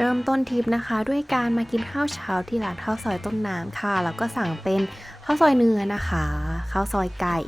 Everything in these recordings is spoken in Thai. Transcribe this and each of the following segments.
เริ่มต้นทริปนะคะ ด้วยการมากินข้าวเช้าที่ร้านข้าวซอยต้นน้ำค่ะ แล้วก็สั่งเป็นข้าวซอยเนื้อนะคะข้าวซอยไก่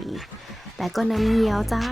แล้วก็น้ำเงี้ยวจ้า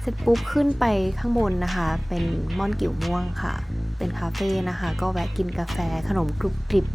เสร็จปุ๊บขึ้นไปข้างบนนะคะ เป็นม่อนกิ่วม่วงค่ะ เป็นคาเฟ่นะคะ ก็แวะกินกาแฟขนมกรุบกริบ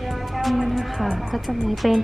นี่นะคะก็จะมีเป็น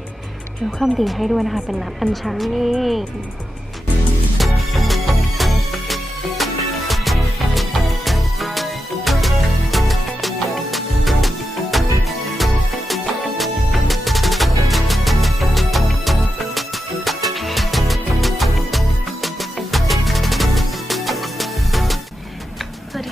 เวลคัมดิงให้ด้วยนะคะ เป็นน้ำอัญชันนี่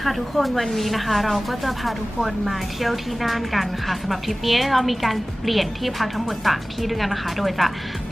ค่ะทุกคนวันนี้นะคะ เราก็จะพาทุกคนมาเที่ยวที่น่านกันค่ะสำหรับทริปนี้เรามีการเปลี่ยนที่พักทั้งหมด3ที่ด้วยกันนะคะ โดยจะ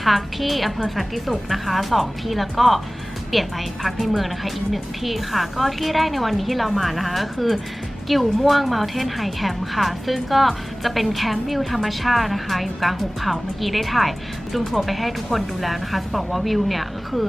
พักที่อำเภอสันติสุขนะคะ 2 ที่แล้วก็เปลี่ยนไปพักในเมืองนะคะ อีกหนึ่งที่ค่ะ ก็ที่แรกในวันนี้ที่เรามานะคะก็คือกิ่วม่วง Mountain High Camp ค่ะ ซึ่งก็จะเป็นแคมป์วิวธรรมชาตินะคะ อยู่กลางหุบเขาเมื่อกี้ได้ถ่ายรูทัวร์ไปให้ทุกคนดูแล้วนะคะ จะบอกว่าวิวเนี่ยก็คือ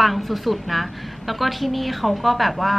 ปังสุดๆนะ แล้วก็ที่นี่เขาก็แบบว่า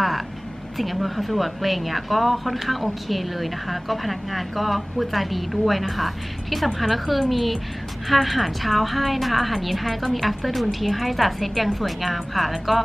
สิ่งอำนวยความสะดวกอะไรอย่างเงี้ยก็ค่อนข้างโอเคเลยนะคะ ก็พนักงานก็พูดจาดีด้วยนะคะ ที่สำคัญก็คือมีอาหารเช้าให้นะคะ อาหารเย็นให้ก็มี afternoon tea ให้จัดเซตอย่างสวยงามค่ะ แล้วก็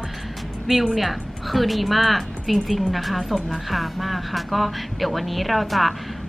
วิวเนี่ยคือดีมากจริงๆนะคะ สมราคามากค่ะ ก็เดี๋ยววันนี้เราจะ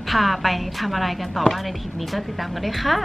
พาไปทำอะไรกันต่อบ้างในทริปนี้ก็ติดตามกันด้วยค่ะ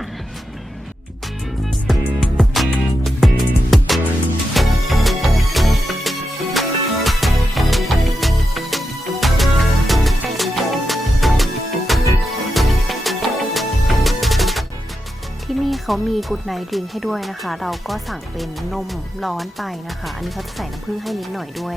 เขามีกุดไนท์ดริงให้ด้วยนะคะ เราก็สั่งเป็นนมร้อนไปนะคะ อันนี้เขาจะใส่น้ำผึ้งให้นิดหน่อยด้วย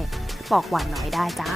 บอกหวานน้อยได้จ้า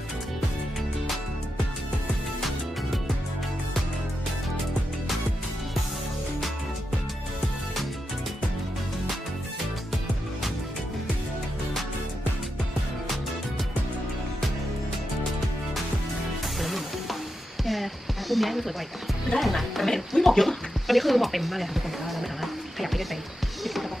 กอุ้มนี้มันสวยกว่าอีกคือได้นะแต่ไม่อุ้ยหมอกเยอะตอนนี้คือหมอกเต็มมากเลยค่ะทุกคนว่าเราไม่สามารถขยับไปได้ไปที่กระป๋อง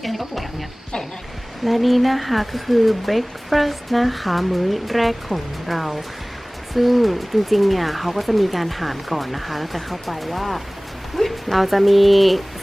แกนี่ก็สวยอะตรงเนี้ยใส่ได้และนี่นะคะก็คือ breakfast นะคะมื้อแรกของเรา ซึ่งจริงๆเนี่ยเขาก็จะมีการถามก่อนนะคะตั้งแต่เข้าไปว่า เราจะมี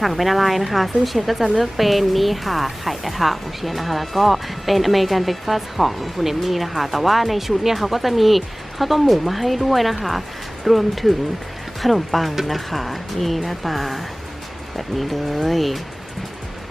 สั่งเป็นอะไรนะคะ ซึ่งเชฟก็จะเลือกเป็นนี่ค่ะ ไข่กระทะของเชฟนะคะ แล้วก็เป็นอเมริกันเบร a ฟาสของคุณเอมมี่นะคะ แต่ว่าในชุดเนี่ยเขาก็จะมีข้าวต้มหมูมาให้ด้วยนะคะ รวมถึงขนมปังนะคะ นี่หน้าตาแบบนี้เลย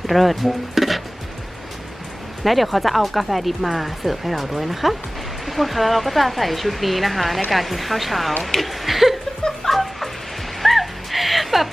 เลิศแล้วเดี๋ยวเขาจะเอากาแฟดิบมาเสิร์ฟให้เราด้วยนะคะ ทุกคนคะแล้วเราก็จะใส่ชุดนี้นะคะ ในการกินข้าวเช้า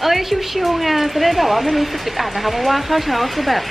เอ้ยชิวๆไงจะได้แบบว่าไม่รู้สึกอึดอัดนะคะ เพราะว่าข้าวเช้าคือแบบ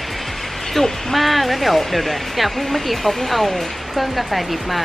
จุกมากแล้วเดี๋ยวเดี๋ยวเดี๋ยวเนี่ยเพิ่งเมื่อกี้เขาเพิ่งเอาเครื่องกาแฟดิบมา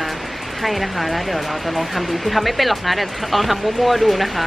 ให้นะคะ แล้วเดี๋ยวเราจะลองทำดูคือทำไม่เป็นหรอกนะแต่ลองทำมั่วๆดูนะคะ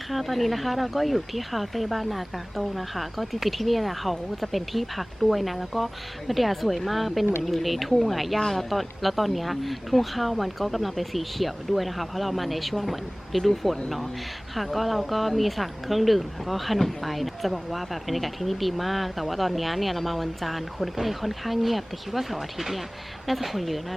ดีค่ะ ตอนนี้นะคะเราก็อยู่ที่คาเฟ่บ้านนากาโต้นะคะ ก็จริงๆที่นี่นี่เขาจะเป็นที่พักด้วยนะ แล้วก็บรรยากาศสวยมากเป็นเหมือนอยู่ในทุ่งอะหญ้าแล้วตอนแล้วตอนเนี้ยทุ่งข้าวมันก็กำลังเป็นสีเขียวด้วยนะคะ เพราะเรามาในช่วงเหมือนฤดูฝนเนาะค่ะ ก็เราก็มีสั่งเครื่องดื่มแล้วก็ขนมไปนะจะบอกว่าแบบบรรยากาศที่นี่ดีมาก แต่ว่าตอนเนี้ยเนี่ยเรามาวันจันทร์คนก็เลยค่อนข้างเงียบ แต่คิดว่าเสาร์อาทิตย์เนี่ยน่าจะคนเยอะน่า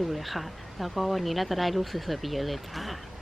ดูเลยค่ะ แล้วก็วันนี้น่าจะได้รูปสวยๆไปเยอะเลยจ้า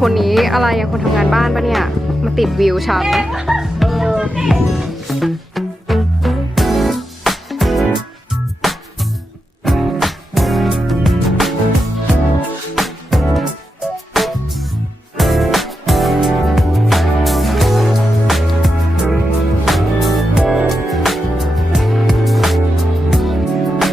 คนนี้อะไรยังคนทำงานบ้านปะเนี่ย มาติดวิวชัน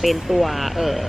เป็นตัวเอ่อ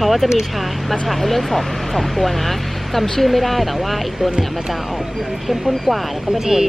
เขาว่าจะมีชามาฉายให้เลือกสองสองตัวนะจำชื่อไม่ได้แต่ว่าอีกตัวหนึ่งอะมันจะออกเข้มข้นกว่าแล้วก็เป็นโทน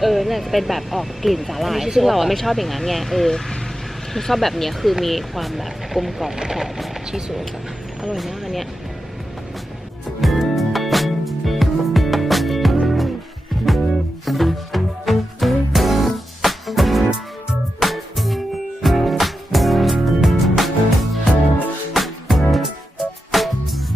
เออเนี่ยจะเป็นแบบออกกลิ่นสาหร่ายซึ่งเราอะไม่ชอบอย่างนั้นไงเออเราชอบแบบเนี้ยคือมีความแบบกลมกล่อมหอมชิโซะอะอร่อยมากอันเนี้ย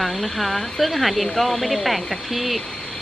รั้งนะคะ ซึ่งอาหารเย็นก็ไม่ได้แปลกจากที่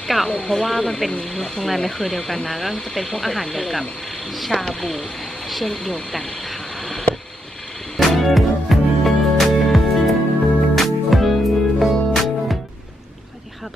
เก่า เพราะว่ามันเป็นโรงแรมในเครือเดียวกันนะ ก็จะเป็นพวกอาหารเดียวกับชาบูเช่นเดียวกันค่ะ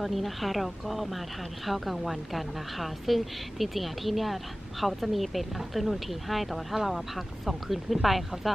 อนนี้นะคะเราก็มาทานข้าวกลางวันกันนะคะ ซึ่งจริงๆอะที่เนี่ยเขาจะมีเป็น afternoon tea ให้ แต่ว่าถ้าเราพักสองคืนขึ้นไป เขาจะ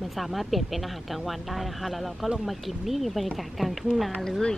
มันสามารถเปลี่ยนเป็นอาหารกลางวันได้นะคะ แล้วเราก็ลงมากินนี่บรรยากาศกลางทุ่งนาเลย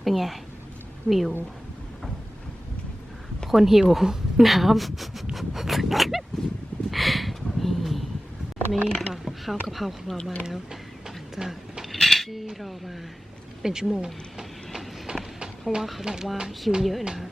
เป็นไง วิว คนหิว น้ำนี่นี่ค่ะ ข้าวกะเพราของเรามาแล้ว หลังจากที่รอมา เป็นชั่วโมง เพราะว่าเขาบอกว่าคิวเยอะนะคะ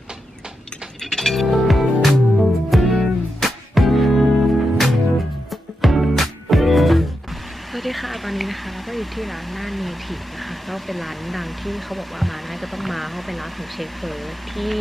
สวัสดีค่ะ ตอนนี้นะคะเราก็อยู่ที่ร้านหน้าเนทีฟนะคะก็เป็นร้านดังที่เขาบอกว่ามาได้ก็ต้องมาเพราะเป็นร้านของเชฟเฟิร์สที่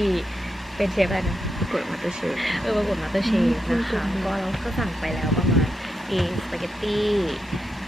เป็นเชฟอะไรนะประกวดมาสเตอร์เชฟเออประกวดมาสเตอร์เชฟนะคะก็เราก็สั่งไปแล้วประมาณมีสปาเกตตี้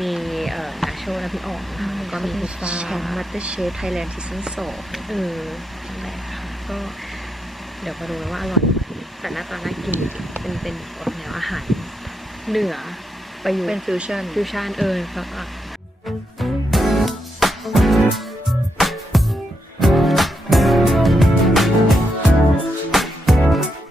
มีเอ่อนาโชน้ำพริกอ่อนนะคะแล้วก็มีพิซซ่าแชมป์มาสเตอร์เชฟไทยแลนด์ซีซั่นสองเออนั่นแหละค่ะก็เดี๋ยวมาดูกันว่าอร่อยไหมแต่หน้าตาน่ากินจริงๆเป็นเป็นออกแนวอาหารเหนือประยุกเป็นต์ฟิวชั่นฟิวชั่นเออแล้ว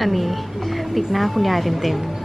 อันนี้ติดหน้าคุณยายเต็มๆ